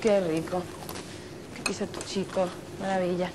Qué rico. Qué piso tu chico. Maravilla.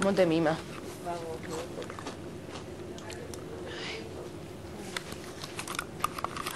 ¿Cómo te mima?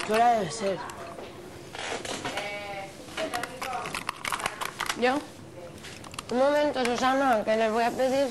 ¿Qué hora debe ser? ¿Yo? Un momento, Susana, que les voy a pedir...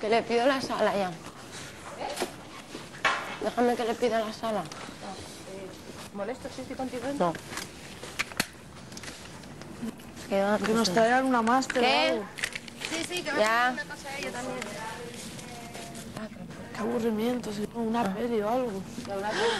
Que le pido la sala ya. Déjame que le pida la sala. ¿Molesto si estoy contigo? No. Que, nos traigan una máster. ¿Qué? Sí, sí, que Ya. una cosa a ella también. Qué aburrimiento, si no, una peli o algo.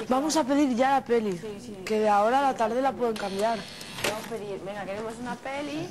Vamos a pedir ya la peli. Que de ahora a la tarde la pueden cambiar. Vamos a pedir. Venga, queremos una peli.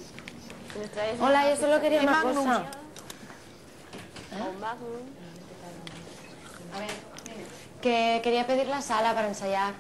nos Hola, yo solo quería una Magnum. cosa. un Magnum. Que quería pedir la sala para ensayar.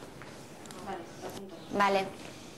Vale,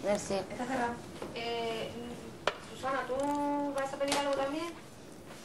merci. Está cerrado. Eh, Susana, ¿tú vas a pedir algo también?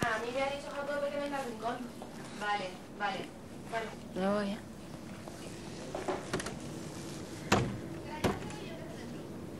A mí me ha dicho Jacob que venga al rincón. Vale, vale, vale. Me voy, ¿eh?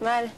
Vale.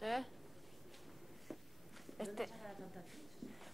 ¿Eh? Este.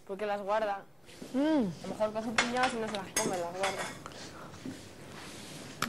Porque las guarda. Mm, A lo mejor coge puñadas y no se las come, las guarda.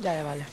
ya, ya, vale.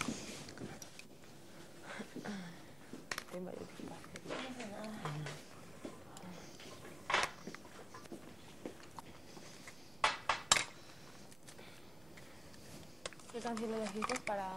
¿Qué canción elegiste para...?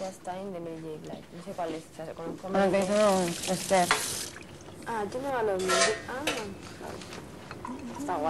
Just Time de Mary J. Blige. No sé cuál es. O sea, conozco Bueno, que eso, Esther. Ah, yo no Mary Ah, claro.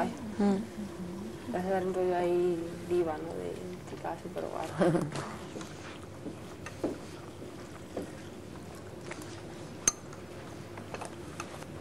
Mm. Le hace dar un rollo ahí diva, ¿no? De chica súper guapa.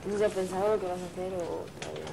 ¿Tienes ya pensado lo que vas a hacer o todavía?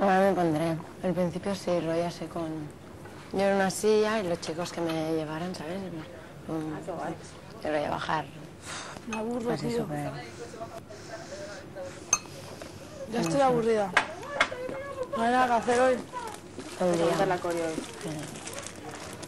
Ahora me pondré. Al principio sí, rollo así con... Yo en una silla y los chicos que me llevaran, ¿sabes? Un... Ah, qué guay. Que rollo bajar. Me aburro, Así tío. súper... Ya estoy aburrida. No hay nada que hacer hoy. Te día. la coreo hoy.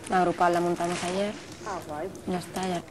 La grupal la montamos ayer. Ah, guay. Ya está, ya.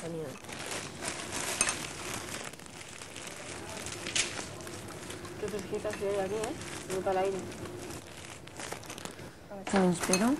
Genial. Qué fresquita estoy hoy aquí, ¿eh? Nota el aire. ¿Se me inspiró?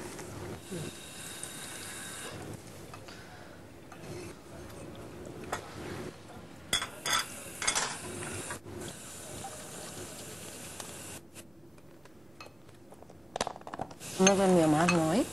No dormió más, ¿no? Hoy.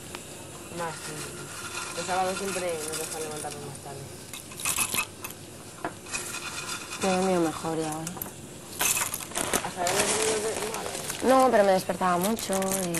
Más, sí. El sábado siempre nos dejan levantarnos más tarde. Me he dormido mejor ya hoy. ¿Hasta ahora hemos dormido de malo? No, pero me despertaba mucho y...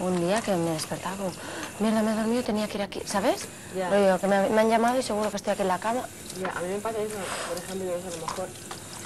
Un día que me despertaba como, mierda, me he dormido, tenía que ir aquí, ¿sabes? Ya. Que me, me han llamado y seguro que estoy aquí en la cama. Ya, a mí me pasa eso, por ejemplo, a lo mejor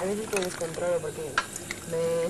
a veces que descontrolo porque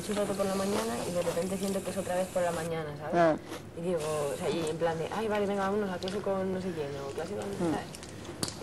me echo un rato por la mañana y de repente siento que es otra vez por la mañana, ¿sabes? Ah. Y digo, o sea, y en plan de, ay, vale, venga, vámonos a clase con no sé quién, o clase con... ¿sabes?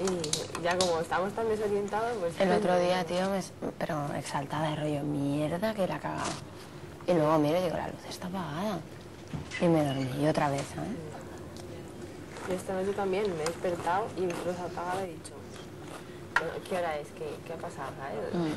Y ya como estamos tan desorientados, pues... El otro día, tío, me, pero exaltada de rollo, mierda que la he cagado. Y luego miro y digo, la luz está apagada. Y me dormí, y otra vez, ¿sabes? Y esta noche también me he despertado y mi luz apagada he dicho, bueno, ¿qué hora es? ¿Qué, qué ha pasado? ¿sabes?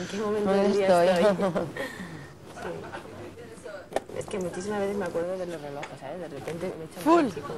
¿En qué momento ¿Dónde del día estoy? estoy? Sí. Es que muchísimas veces me acuerdo del reloj, ¿sabes? De repente me echan ¡Full! Chico.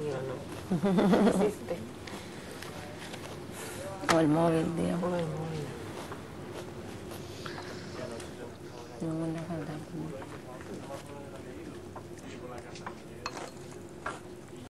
Digo, no. Existe. O el móvil, tío. O el móvil. No me falta.